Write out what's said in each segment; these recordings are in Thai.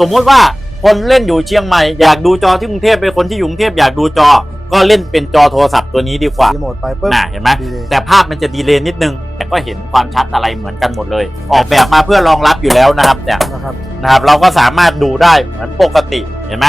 สมมุติว่าคนเล่นอยู่เชียงใหม่อยากดูจอที่กรุงเทพเป็นคนที่อยู่กรุงเทพอยากดูจอ ก็เล่นเป็นจอโทรศัพท์ตัวนี้ดีกว่ารีโมทไปปุ๊บ น่ะเห็นไหมดีเลยแต่ภาพมันจะดีเลย์นิดนึง แต่ก็เห็นความชัดอะไรเหมือนกันหมดเลย ออกแบบมาเพื่อรองรับอยู่แล้วนะครับเนี่ยนะครับนะครับ เราก็สามารถดูได้เหมือนปกติเห็นไหม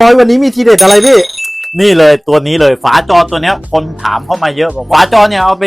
บอยวันนี้มีทีเด็ดอะไรพี่ นี่เลยตัวนี้เลยฝาจอตัวเนี้ยคนถามเข้ามาเยอะบอกฝาจอเนี่ยเอาไป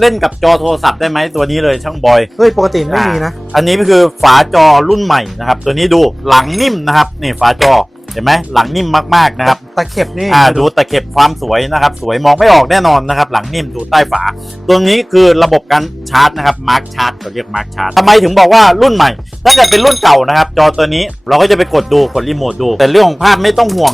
เล่นกับจอโทรศัพท์ได้ไหมตัวนี้เลยช่างบอย เฮ้ยปกติไม่มีนะ อันนี้ก็คือฝาจอรุ่นใหม่นะครับ ตัวนี้ดูหลังนิ่มนะครับนี่ฝาจอเห็นไหมหลังนิ่มมากๆนะครับตะเข็บนี่อ่าดูตะเข็บความสวยนะครับ สวยมองไม่ออกแน่นอนนะครับ หลังนิ่มดูใต้ฝา ตัวนี้คือระบบการชาร์จนะครับมาร์คชาร์จเขาเรียกมาร์คชาร์จทำไมถึงบอกว่ารุ่นใหม่ ถ้าเกิดเป็นรุ่นเก่านะครับ จอตัวนี้เราก็จะไปกดดูกดรีโมทดู แต่เรื่องของภาพไม่ต้องห่วง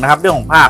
นะครับ เรื่องของภาพ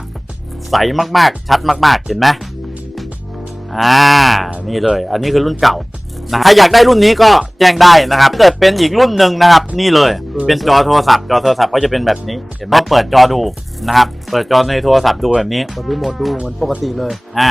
ใสมากๆ ชัดมากๆ เห็นไหม อ่า นี่เลย อันนี้คือรุ่นเก่านะถ้าอยากได้รุ่นนี้ก็แจ้งได้นะครับถ้าเกิดเป็นอีกรุ่นหนึ่งนะครับ นี่เลย เป็นจอโทรศัพท์ จอโทรศัพท์ก็จะเป็นแบบนี้ เห็นไหมเปิดจอดูนะครับ เปิดจอในโทรศัพท์ดูแบบนี้กดรีโมทดูเหมือนปกติเลย อ่า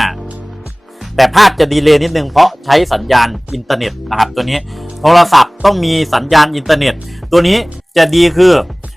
แต่ภาพจะดีเลย์นิดนึงเพราะใช้สัญญาณอินเทอร์เน็ตนะครับ ตัวนี้โทรศัพท์ต้องมีสัญญาณอินเทอร์เน็ต ตัวนี้จะดีคือ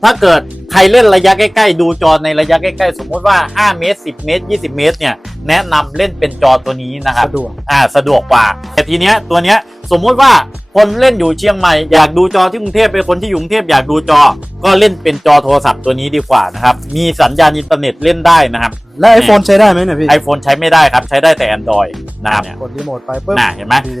ถ้าเกิดใครเล่นระยะใกล้ ๆ ดูจอในระยะใกล้ ๆ สมมุติว่า 5 เมตร 10 เมตร 20 เมตรเนี่ย แนะนำเล่นเป็นจอตัวนี้นะครับสะดวกอ่าสะดวกกว่า แต่ทีเนี้ยตัวเนี้ยสมมุติว่าคนเล่นอยู่เชียงใหม่อยากดูจอที่กรุงเทพเป็นคนที่อยู่กรุงเทพอยากดูจอ ก็เล่นเป็นจอโทรศัพท์ตัวนี้ดีกว่านะครับมีสัญญาณอินเทอร์เน็ตเล่นได้นะครับ แล้วไอโฟนใช้ได้ไหมเนี่ยพี่ iPhone ใช้ไม่ได้ครับใช้ได้แต่ Android นะครับกดรีโมทไปปุ๊บน่ะเห็นไหมดีเ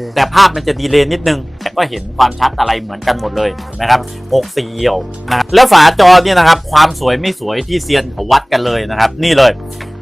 ลยแต่ภาพมันจะดีเลย์นิดนึง แต่ก็เห็นความชัดอะไรเหมือนกันหมดเลยเห็นไหมครับ6สี่เหี่ยวนะครับแล้วฝาจอเนี่ยนะครับความสวยไม่สวยที่เซียนเขาวัดกันเลยนะครับ นี่เลย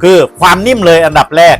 คือความนิ่มเลยอันดับแรก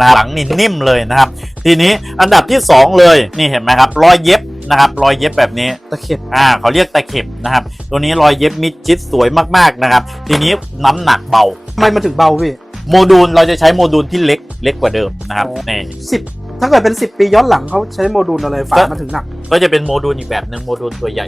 นะหลังนี่นิ่มเลยนะครับ ทีนี้อันดับที่ 2 เลยนี่เห็นไหมครับรอยเย็บนะครับรอยเย็บแบบนี้ตะเข็บอ่าเขาเรียกตะเข็บนะครับ ตัวนี้รอยเย็บมิดชิดสวยมากๆนะครับ ทีนี้น้ำหนักเบาทำไมมันถึงเบาพี่โมดูลเราจะใช้โมดูลที่เล็กเล็กกว่าเดิมนะครับอ๋อนี่สิบถ้าเกิดเป็นสิบปีย้อนหลังเขาใช้โมดูลอะไรฝาก็มันถึงหนัก ก็จะเป็นโมดูลอีกแบบหนึ่งโมดูลตัวใหญ่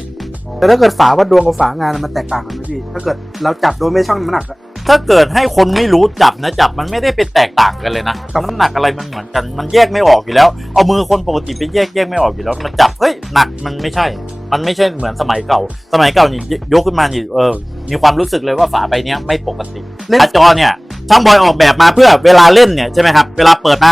แต่ถ้าเกิดฝาวัดดวงกับฝางานมันแตกต่างกันไหมพี่ถ้าเกิดเราจับโดยไม่ชั่งน้ำหนักอะ ถ้าเกิดให้คนไม่รู้จับนะจับมันไม่ได้เป็นแตกต่างกันเลยนะน้ำหนักอะไรมันเหมือนกัน มันแยกไม่ออกอยู่แล้ว เอามือคนปกติไปแยกแยกไม่ออกอยู่แล้วมาจับเฮ้ยหนักมันไม่ใช่ มันไม่ใช่เหมือนสมัยเก่า สมัยเก่านี่ยกขึ้นมานี่เออมีความรู้สึกเลยว่าฝาใบเนี้ยไม่ปกติเล่นฝาจอเนี่ยช่างบอยออกแบบมาเพื่อเวลาเล่นเนี่ยใช่ไหมครับเวลาเปิดมา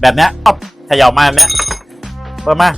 แบบเนี้ยปั๊บเขย่ามาแบบเนี้ยเปิดมา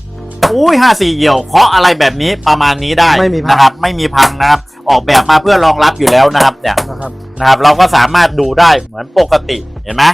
อุ้ยห้าสี่เหี่ยวเคาะอะไรแบบนี้ประมาณนี้ได้ไม่มีพัง นะครับ ไม่มีพังนะครับ ออกแบบมาเพื่อรองรับอยู่แล้วนะครับเนี่ยนะครับ นะครับ เราก็สามารถดูได้เหมือนปกติเห็นไหม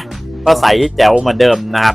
ก็ใสแจ๋วเหมือนเดิมนะครับ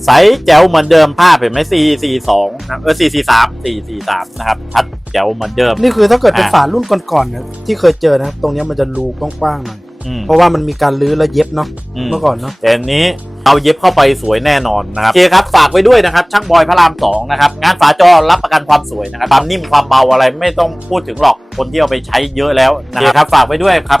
ใสแจ๋วเหมือนเดิมภาพเห็นไหมสี่สี่สองเออสี่สี่สามสี่สี่สามนะครับชัดแจ๋วเหมือนเดิม นี่คือถ้าเกิดเป็นอ่า ฝารุ่นก่อนๆเนี่ยที่เคยเจอนะครับ ตรงเนี้ยมันจะรูกว้างๆหน่อย อืมเพราะว่ามันมีการรื้อและเย็บเนาะ อืม เมื่อก่อนเนาะ แต่อันนี้ เอาเย็บเข้าไปสวยแน่นอนนะครับโอเคครับฝากไว้ด้วยนะครับช่างบอยพระรามสองนะครับงานฝาจอรับประกันความสวยนะครับความนิ่มความเบาอะไรไม่ต้องพูดถึงหรอกคนที่เอาไปใช้เยอะแล้วนะครับฝากไว้ด้วยครับ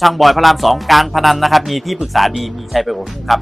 ช่างบอยพระรามสองการพนันนะครับมีที่ปรึกษาดีมีชัยไปกว่าครึ่งครับ